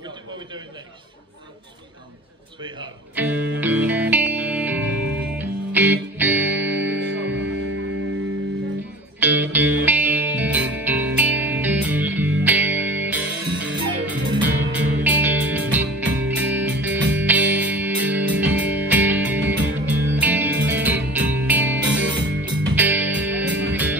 What are we, doing next? Sweet home.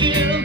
you.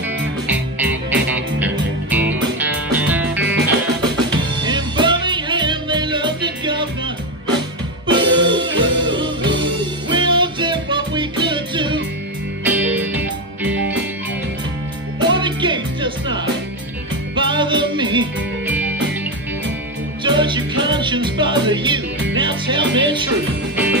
does your conscience bother you? Now tell me true.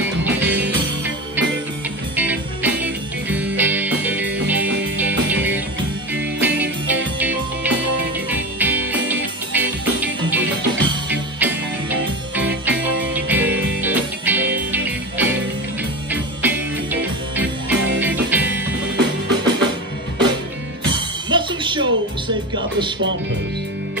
knows they've got the swampers.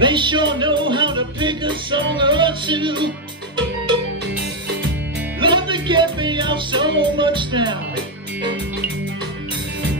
They sure know how to pick a song or two. Love to get me off so much now.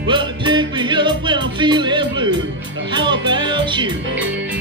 Well, they pick me up when I'm feeling blue. How about you?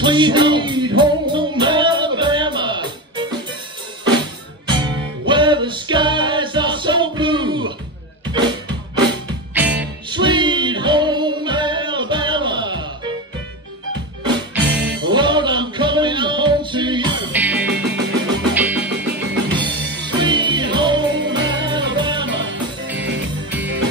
推倒。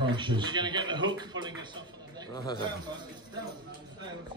precious. You're going to get the hook pulling yourself on the neck.